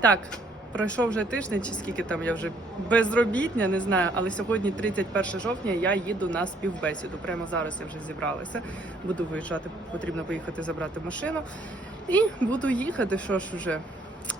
Так, пройшов вже тиждень, чи скільки там я вже безробітня, не знаю. Але сьогодні, 31 жовтня, я їду на співбесіду. Прямо зараз я вже зібралася. Буду виїжджати, потрібно поїхати забрати машину. І буду їхати. Що ж уже.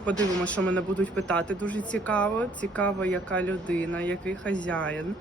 Подивимося, що мене будуть питати. Дуже цікаво. Цікаво, яка людина, який хазяїн.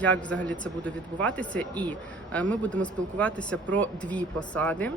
Як взагалі це буде відбуватися, і е, ми будемо спілкуватися про дві посади.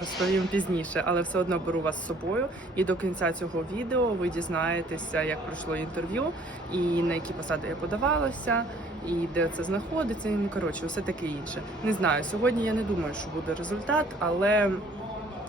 Розповім пізніше, але все одно беру вас з собою. І до кінця цього відео ви дізнаєтеся, як пройшло інтерв'ю, і на які посади я подавалася, і де це знаходиться. І ну коротше, все таке інше. Не знаю. Сьогодні я не думаю, що буде результат, але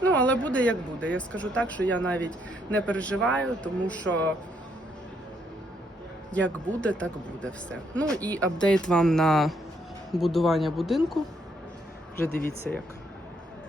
ну але буде як буде. Я скажу так, що я навіть не переживаю, тому що як буде, так буде все. Ну і апдейт вам на будування будинку. Вже дивіться як.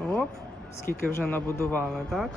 Оп, скільки вже набудували, так?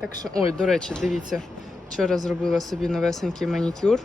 Так що, ой, до речі, дивіться, вчора зробила собі новесенький манікюр.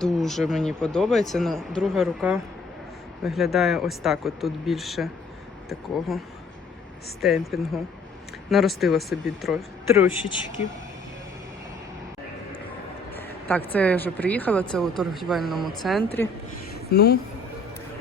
Дуже мені подобається. Ну, друга рука виглядає ось так. От тут більше такого стемпінгу. Наростила собі тро... трошечки. Так, це я вже приїхала, це у торгівельному центрі. Ну,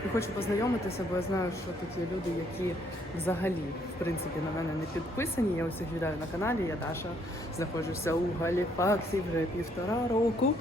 я хочу познайомитися, бо я знаю, що тут є люди, які взагалі, в принципі, на мене не підписані. Я усіх вітаю на каналі. Я Даша. Знаходжуся у Галіфаксі вже півтора року.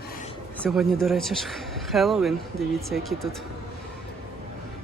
Сьогодні, до речі, ж Хеллоуін. Дивіться, які тут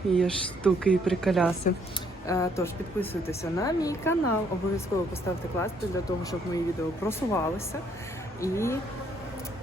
є штуки і приколяси. Е, Тож підписуйтеся на мій канал, обов'язково поставте клас для того, щоб мої відео просувалися. І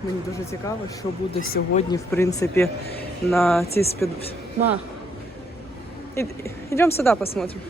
Мені дуже цікаво, що буде сьогодні, в принципі, на цій спід... Ма, йдемо сюди посмотрим.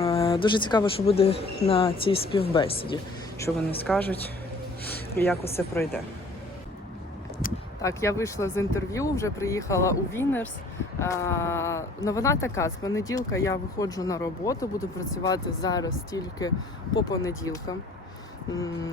Е, Дуже цікаво, що буде на цій співбесіді, що вони скажуть і як усе пройде. Так, я вийшла з інтерв'ю, вже приїхала у Вінерс. Е, Новина така: з понеділка я виходжу на роботу, буду працювати зараз тільки по понеділкам.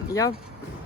Я,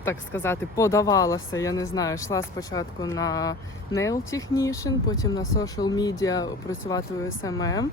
так сказати, подавалася, я не знаю, йшла спочатку на Nail Technician, потім на social media працювати у SMM.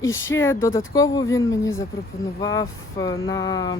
І ще додатково він мені запропонував е, на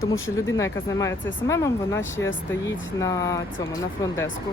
тому, що людина, яка займається SMM, вона ще стоїть на цьому на фронтдеску.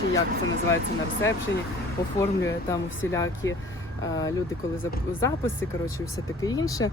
Чи як це називається на ресепшені, оформлює там всілякі люди, коли записи, коротше, все таке інше.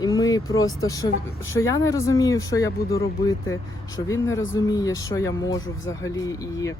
І ми просто що, що я не розумію, що я буду робити, що він не розуміє, що я можу взагалі, і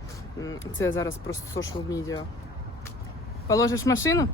це зараз просто social media. Положиш машину?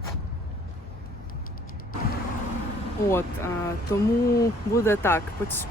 От а, тому буде так.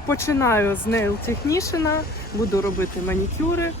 Починаю з Nail Technician, буду робити манікюри.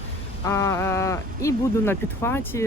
А, і буду на підхваті.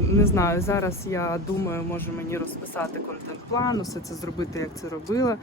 Не знаю, зараз я думаю, може мені розписати контент-план, усе це зробити, як це робила.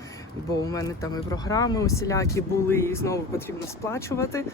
Бо у мене там і програми усілякі були, і знову потрібно сплачувати.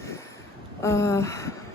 А,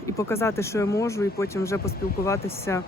і показати, що я можу, і потім вже поспілкуватися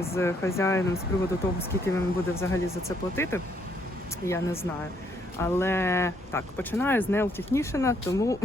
з хазяїном з приводу того, скільки він буде взагалі за це платити. Я не знаю. Але так, починаю з Technician, тому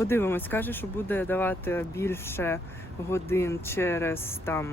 подивимось, каже, що буде давати більше годин через там,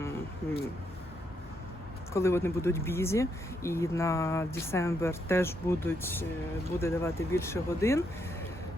коли вони будуть бізі, і на December теж будуть, е, буде давати більше годин.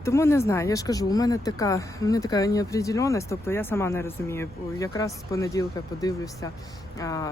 Тому не знаю, я ж кажу, у мене така, у мене така неопределеність, тобто я сама не розумію. Якраз з понеділка подивлюся,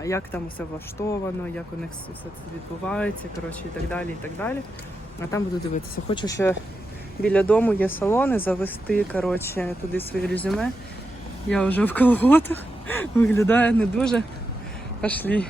як там усе влаштовано, як у них все це відбувається, коротше, і так далі, і так далі. А там буду дивитися. Хочу ще біля дому є салони, завести коротше, туди своє резюме. Я вже в колготах, виглядає не дуже. Пошли.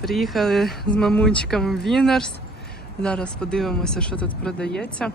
Приїхали з мамунчиком в Вінерс. Зараз подивимося, що тут продається.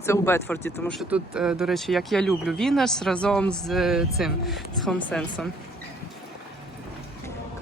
Це у Бетфорді, тому що тут, е, до речі, як я люблю Вінерс разом з е, цим, з HomeSense.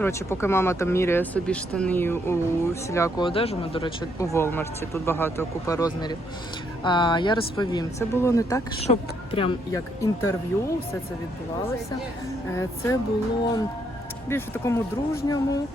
Коротше, поки мама там міряє собі штани у всіляку одежу, ми, до речі, у Волмарті, тут багато купа розмірів. А, я розповім, це було не так, щоб прям як інтерв'ю все це відбувалося. Е, Це було більше такому дружньому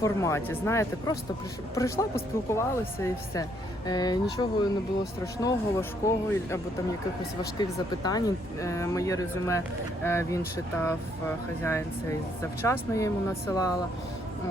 форматі. Знаєте, просто прийшла, поспілкувалася і все. Е, Нічого не було страшного, важкого або там якихось важких запитань. Е, Моє резюме е, він читав е, хазяїн цей завчасно я йому надсилала.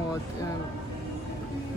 От, е,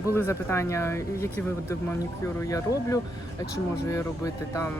були запитання, які види манікюру я роблю, чи можу я робити там,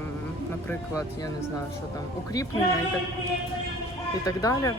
наприклад, я не знаю, що там укріплення і так, і так далі.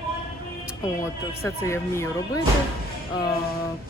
От, все це я вмію робити. Е,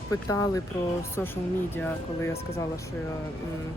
Питали про social media, коли я сказала, що я, м,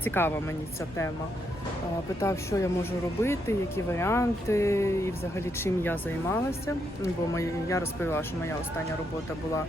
цікава мені ця тема. Е, Питав, що я можу робити, які варіанти і взагалі чим я займалася. Бо моя, я розповіла, що моя остання робота була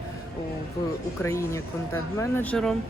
в Україні контент-менеджером.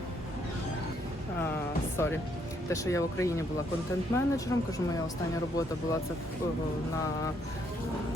Сорі. Те, що я в Україні була контент-менеджером, кажу, моя остання робота була це е, на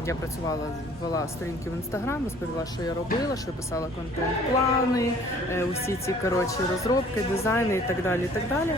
я працювала, вела сторінки в інстаграм, розповіла, що я робила, що я писала контент-плани, е, усі ці коротші розробки, дизайни і так далі. І так далі.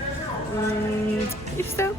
І все.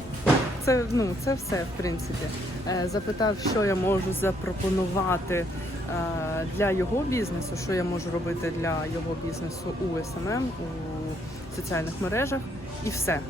Це ну це все в принципі. Е, Запитав, що я можу запропонувати е, для його бізнесу, що я можу робити для його бізнесу у SMM, у соціальних мережах, і все.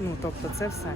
Ну тобто, це все.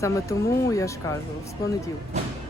Саме тому я ж кажу, з понеділка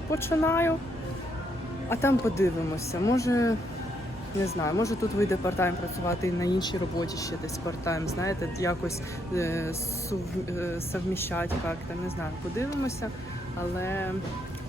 починаю, а там подивимося. Може, не знаю, може тут вийде парт-тайм працювати і на іншій роботі ще десь парт-тайм, знаєте, якось е, сув- е, совміщати як-то, не знаю, подивимося. Але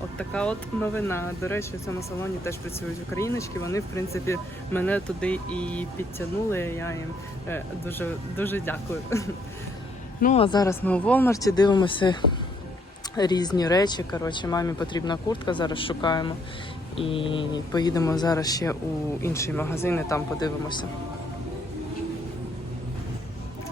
от така от новина. До речі, в цьому салоні теж працюють україночки. Вони, в принципі, мене туди і підтягнули. Я їм е, дуже дуже дякую. Ну а зараз ми у Волмарті дивимося різні речі. Коротше, мамі потрібна куртка, зараз шукаємо. І поїдемо зараз ще у інший магазин і там подивимося.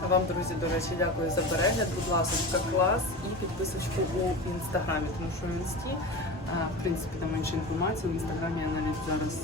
А вам, друзі, до речі, дякую за перегляд. Будь ласка, клас і підписочку у інстаграмі, тому що в інсті, в принципі, там менше інформації. В інстаграмі я навіть зараз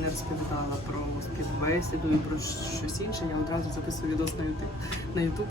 не розповідала про співбесіду і про щось інше. Я одразу записую відос на Ютуб Ютуб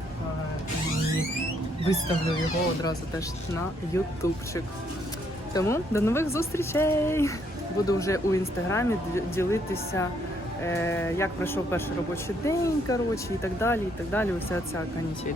і виставлю його одразу теж на Ютубчик. Тому до нових зустрічей! Буду вже у інстаграмі ді- ділитися, е, як пройшов перший робочий день, коротше, і так далі, і так далі. Уся ця канітель.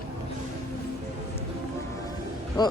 О,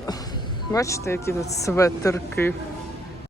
бачите, які тут светерки.